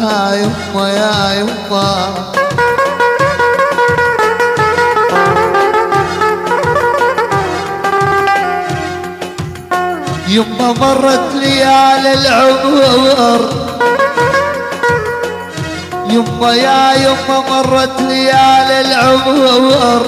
يا يما يا يما يما مرت ليالي العمر يما يا يما مرت ليالي العمر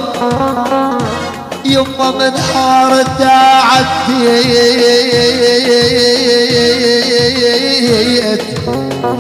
يما من حارة عديت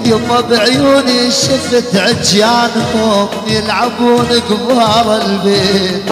يما بعيوني شفت عجيانهم يلعبون قمار البيت.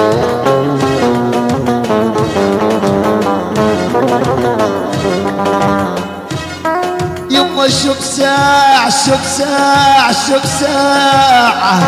يما شوف ساع شوف ساع شوف ساع.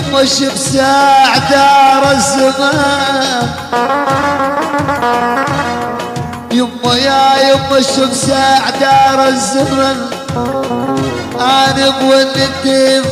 يما شوف ساع دار الزمان يما يا يما شوف ساع دار الزمن أنا بولدتي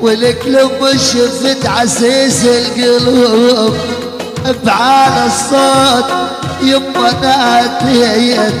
ولك لما شفت عسيس القلوب بعال الصوت يما ناديت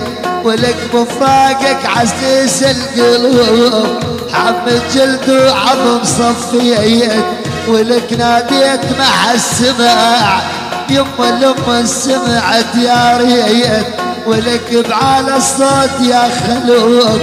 ولك بفراقك عسيس القلوب. حمد جلد وعظم صفيت ولك ناديت مع السماع يما لما سمعت يا ريت ولك بعال الصوت يا خلوق.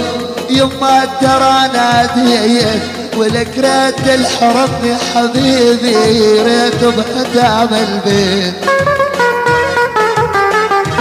يما ترى ناديت ولك ريت الحرم يا حبيبي ريت بهدام البيت.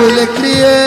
ولك ريت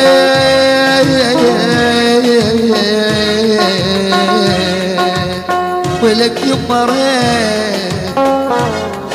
ولك يما ريت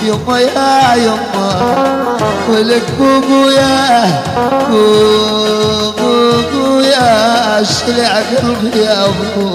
يا يما ولك بوبو يا بوبو يا شلع قلبي يا أبو.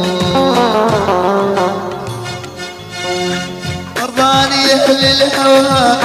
مرضاني أهل الهوى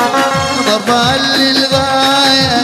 مرضان للغاية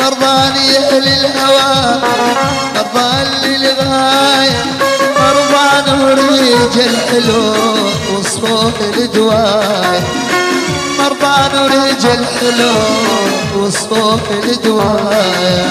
مرضاني أهل الهوى مرضان للغاية مرضان وريج الحلو وصفوه الدواية مرضان وريج الحلو وصفوه الدواية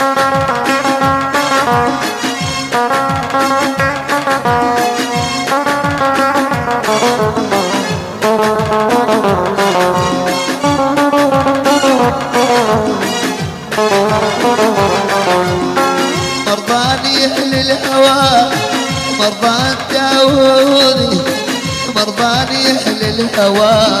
مرضاني أهل الهوى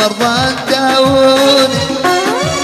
مرضان داوني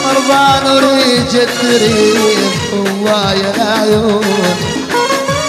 مرضان اريج الدريم هوايا العيون.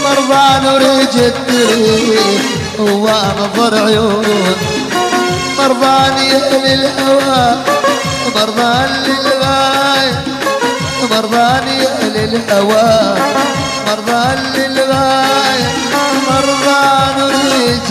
مرضان اريج الدريم هو نظر عيون. مرضاني أهل الهوى مرضان للغاية. مرضاني أهل الهوى مرضان للغاية.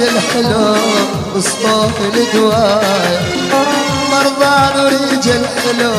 الحلو وصفوف الدواية مرضان وريج الحلو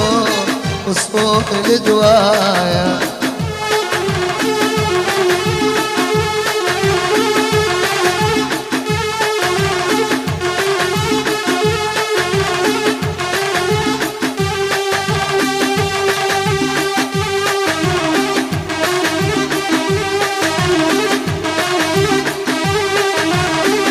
وصفوف الدواية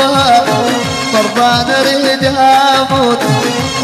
الهوى مرضان اريد أموت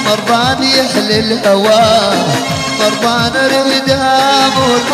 مرضاني أهل الهوى. مرضان اريد أموت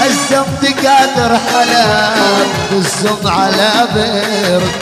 عزمت قادر حلال بالزم على بيرك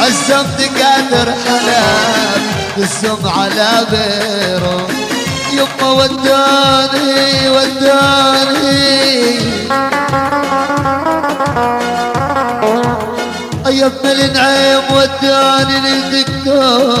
عالسم دقادر حلال السم على غيره يما وداني وداني ابن النعيم وداني للدكتور.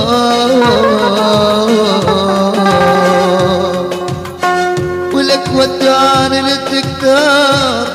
ولك وداني للدكتور.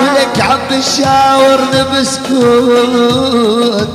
ولك عم بشاورني بسكوت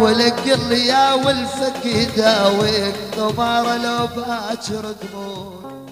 ولك قل لي يا ولفك يداويك ضمار لو باكر تموت